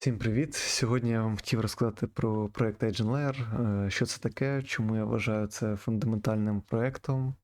Всім привіт! Сьогодні я вам хотів розказати про проект Agent Layer, е, що це таке, чому я вважаю це фундаментальним проектом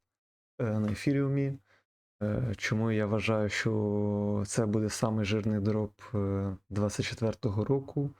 е, на ефіріумі, е, чому я вважаю, що це буде самий жирний дроп 24-го року,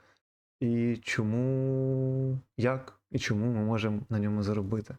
і чому як і чому ми можемо на ньому заробити.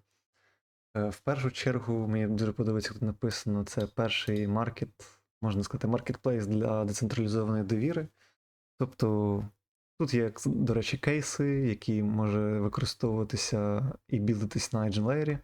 В першу чергу мені дуже подобається, тут написано, це перший маркет, можна сказати, маркетплейс для децентралізованої довіри. Тобто тут є, до речі, кейси, які може використовуватися і білдитись на Agent.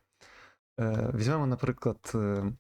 Е, Візьмемо, наприклад, е,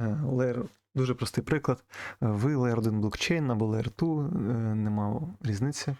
е, дуже простий приклад. Ви Layer 1 блокчейн або Layer 2, е, нема різниці.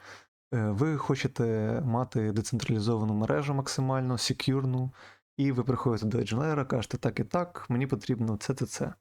Е, Ви хочете мати децентралізовану мережу максимально, секюрну, і ви приходите до Agent Layer, кажете так і так, мені потрібно це це це.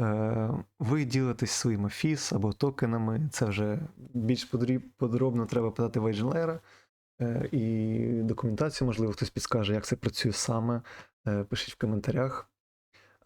Е, Ви ділитесь своїми фіс або токенами. Це вже більш подробно треба питати в Agent Е, І документацію, можливо, хтось підскаже, як це працює саме. Е, Пишіть в коментарях.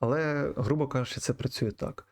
Але, грубо кажучи, це працює так.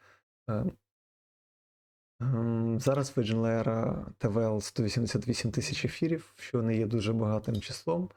Ем, Зараз в Layer TVL 188 тисяч ефірів, що не є дуже багатим числом.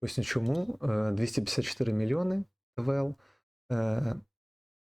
Поясню чому. Е, 254 мільйони TVL.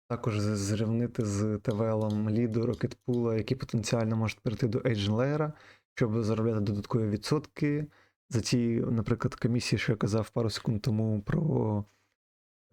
Також зрівнити з ТВЛом ліду Рокетпула, які потенціально можуть перейти до Agent щоб заробляти додаткові відсотки за ті, наприклад, комісії, що я казав пару секунд тому про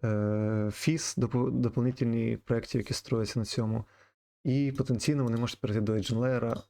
е, фіс, доп- доповнительні проєкти, які строяться на цьому. І потенційно вони можуть перейти до Agent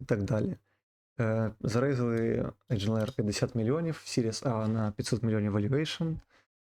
і так далі. Е, Зарейзили Agent Layer 50 мільйонів, Series A на 500 мільйонів valuation.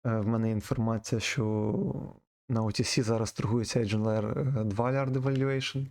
Е, В мене інформація, що на OTC зараз торгується Agent Layer е, 2 лярди valuation.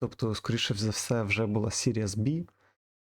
Тобто, скоріше за все, вже була Series B.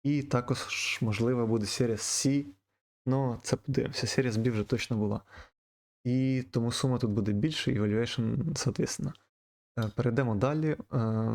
І також, можливо, буде Series C. Ну, це подивимося. Series B вже точно була. І тому сума тут буде більше, і valuation, соответственно. Е, Перейдемо далі. Е,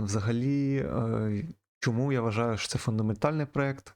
Взагалі, е, чому я вважаю, що це фундаментальний проєкт?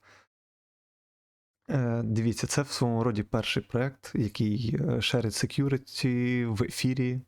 Е, Дивіться, це в своєму роді перший проєкт, який е, шерить security в ефірі.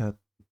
Е,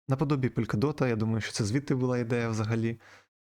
Наподобі Polkadot, я думаю, що це звідти була ідея взагалі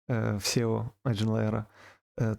в SEO Agent Layer.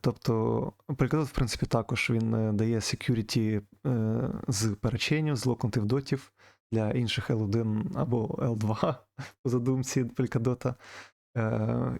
Тобто, Polkadot, в принципі, також він е, дає security е, з переченню, з локнутих дотів для інших L1 або L2 по задумці Polkadot.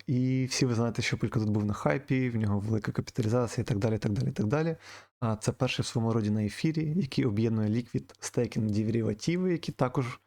І всі ви знаєте, що Polkadot був на хайпі, в нього велика капіталізація і так далі. так далі, так далі. А це перший в своєму роді на ефірі, який об'єднує Liquid, стейкінг деривативи, які також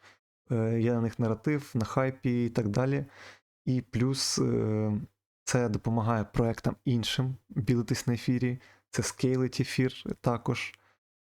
є на них наратив, на хайпі і так далі. І плюс е, це допомагає проектам іншим білитись на ефірі, це скейлить ефір також.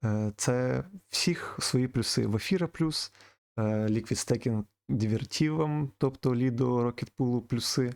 Е, Це всіх свої плюси. В ефіра плюс, е, Liquid Staking дивертивам, тобто Lido, Rocketpool плюси,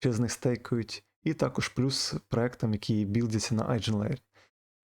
що з них стейкають, і також плюс проектам, які білдяться на Layer.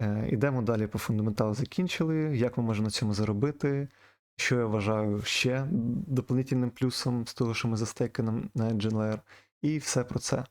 Е, Ідемо далі по фундаменталу закінчили. Як ми можемо на цьому заробити? Що я вважаю ще дополнительним плюсом з того, що ми застейкаємо на Engine Layer, і все про це.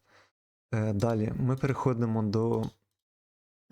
Е, Далі ми переходимо до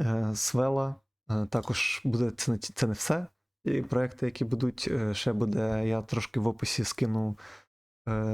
е, Свела. Е, Також буде це не, це не все. І проекти, які будуть, ще буде. Я трошки в описі скину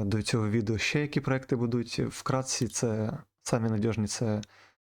до цього відео ще які проекти будуть. Вкратці, це самі надіжні це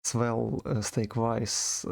Swell, е, StakeWise,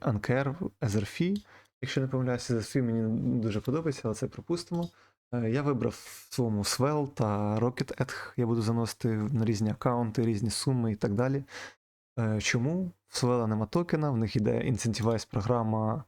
Anker, Etherfi. Якщо не помиляюся, Etherfi мені не дуже подобається, але це пропустимо. Е, Я вибрав в своєму Swell та Rocket Eth. Я буду заносити на різні аккаунти, різні суми і так далі. Е, Чому? В Swell нема токена, в них іде Incentivize програма,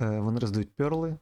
е, вони роздають перли.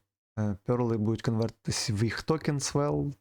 Перли будуть конвертитись в їх токен Swell,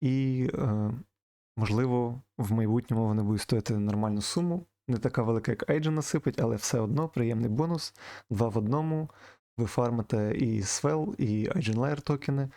і, можливо, в майбутньому вони будуть стоїти нормальну суму. Не така велика, як Agent насипить, але все одно приємний бонус. Два в одному. Ви фармите і Swell, і Agent Layer токени.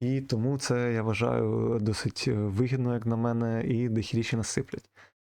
І тому це я вважаю досить е, вигідно, як на мене, і дохіріші насиплять.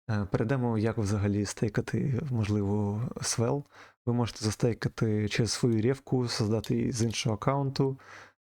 Е, Перейдемо, як взагалі стейкати, можливо, Swell. Ви можете застейкати через свою рівку, создати її з іншого аккаунту.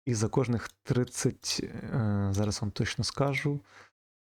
І за кожних 30, е, зараз вам точно скажу,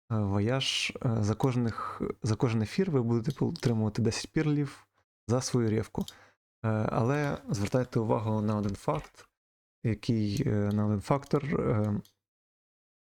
вояж, за, кожних, за кожен ефір ви будете отримувати 10 пірлів за свою рівку. Е, Але звертайте увагу на один факт, який е, на один фактор. е,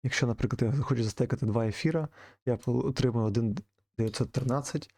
Якщо, наприклад, я хочу застекати два ефіра, я отримую 1,913.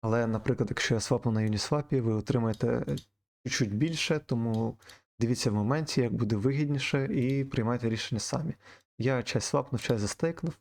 Але, наприклад, якщо я свапну на Uniswap, ви отримаєте чуть-чуть більше, тому дивіться в моменті, як буде вигідніше, і приймайте рішення самі. Я часть свапнув, часть застейкнув,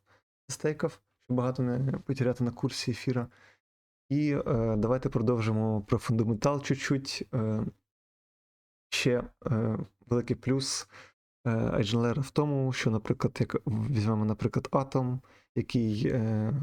застейкав, щоб багато не потеряти на курсі ефіра. І е, давайте продовжимо про фундаментал чуть-чуть. Е, ще е, великий плюс е, Agile в тому, що, наприклад, як візьмемо, наприклад, Atom, який, е,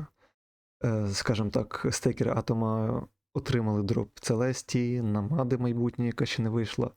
е, скажімо так, стейкери Атома отримали дроп Целесті, намади майбутнє, яка ще не вийшла,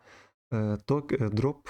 е, ток, е, дроп.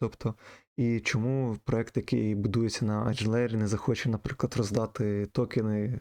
Тобто, і чому проект, який будується на Agile, не захоче, наприклад, роздати токени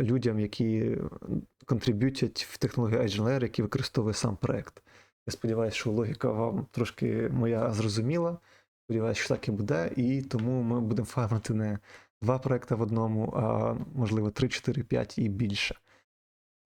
людям, які контриб'ютять в технологію Agile, які використовує сам проект. Я сподіваюся, що логіка вам трошки моя зрозуміла. Сподіваюся, що так і буде, і тому ми будемо фармити не два проекти в одному, а можливо 3, 4, 5 і більше.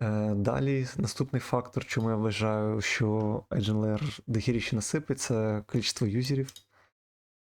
Е, Далі наступний фактор, чому я вважаю, що Agile дохіріше насипить, це кількість юзерів.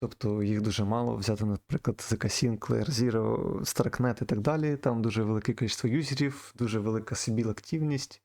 Тобто їх дуже мало. Взяти, наприклад, ZK-Sync, Layer Zero, Starknet і так далі. Там дуже велике кількість юзерів, дуже велика сибіл активність.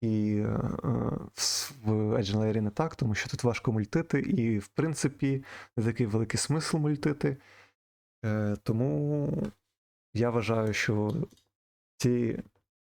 І е, в в Agile не так, тому що тут важко мультити, і, в принципі, не такий великий смисл мультити. Е, Тому я вважаю, що ці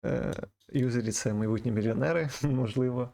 е, юзері це майбутні мільйонери, можливо.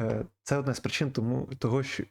Е, Це одна з причин тому, того, що,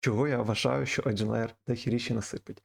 чого я вважаю, що Agile дехіріші насипить.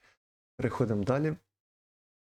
Переходимо далі.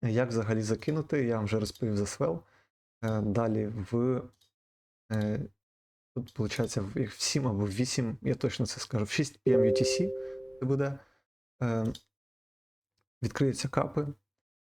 Як взагалі закинути, я вам вже розповів за Swell. Е, Далі в Е, Тут, виходить, в 7 або в 8, я точно це скажу, в 6 PM UTC це буде. Е, Відкриються капи.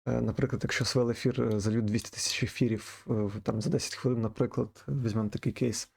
Наприклад, якщо свел ефір зальють 200 тисяч ефірів там, за 10 хвилин, наприклад, візьмемо такий кейс,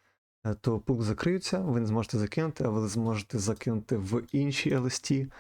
то пул закриються, ви не зможете закинути, а ви зможете закинути в інші LST.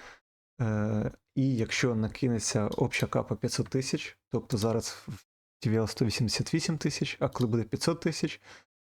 Е, І якщо накинеться обща капа 500 тисяч, тобто зараз в TVL 188 тисяч, а коли буде 500 тисяч,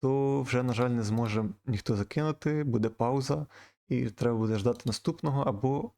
то вже, на жаль, не зможе ніхто закинути, буде пауза, і треба буде ждати наступного або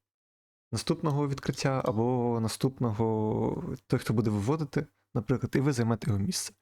наступного відкриття, або наступного той, хто буде виводити, наприклад, і ви займете його місце.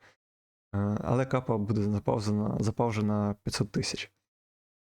Е, Але капа буде запаузена, запаужена 500 тисяч.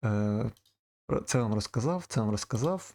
Е, Це вам розказав, це вам розказав.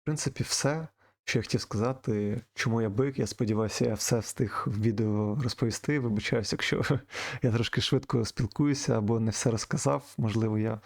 В принципі, все, що я хотів сказати, чому я бик. Я сподіваюся, я все встиг в відео розповісти. Вибачаюся, якщо я трошки швидко спілкуюся або не все розказав. Можливо, я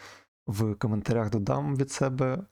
в коментарях додам від себе.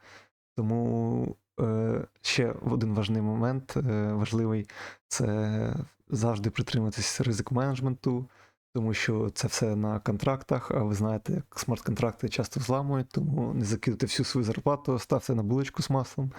Тому е, ще один важний момент, важливий це завжди притримуватися ризик менеджменту, тому що це все на контрактах, а ви знаєте, як смарт-контракти часто взламують, тому не закидайте всю свою зарплату, ставте на булочку з маслом.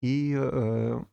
І, е,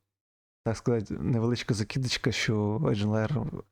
так сказати, невеличка закидочка, що Agile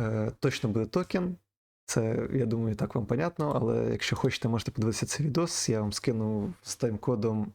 е, точно буде токен. Це, я думаю, так вам понятно, але якщо хочете, можете подивитися цей відос. Я вам скину з тайм-кодом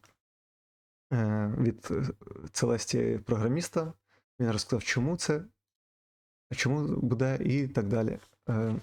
е, від Целесті програміста. Він розказав, чому це, чому буде і так далі. Е,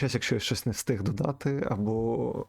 якщо я щось не встиг додати, або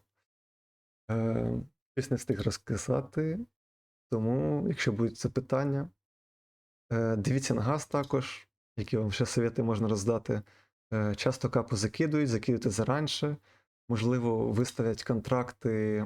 е, щось не встиг розказати. Тому, якщо будуть запитання, е, дивіться на газ також, які вам ще совєти можна роздати. Е, Часто капу закидують, закидуйте заранше. Можливо, виставлять контракти,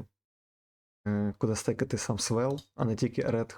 е, куди стейкати сам свел, а не тільки Red.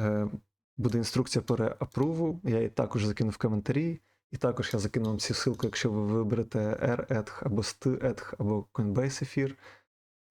Е, Буде інструкція по реапруву, я її також закину в коментарі. І також я закину вам цю ссылку, якщо ви виберете R-Eth або ST-Eth або Coinbase ефір.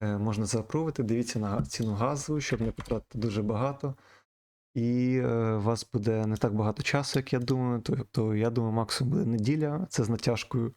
Е, Можна заапрувити, дивіться на ціну газу, щоб не потратити дуже багато. І е, у вас буде не так багато часу, як я думаю. То, то я думаю, максимум буде неділя. Це з натяжкою,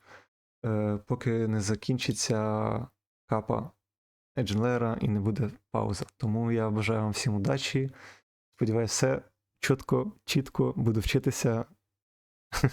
е, поки не закінчиться капа Едженлера і не буде пауза. Тому я бажаю вам всім удачі. Сподіваюся, все чітко, чітко буду вчитися.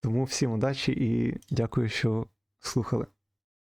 Тому всім удачі і дякую, що слухали.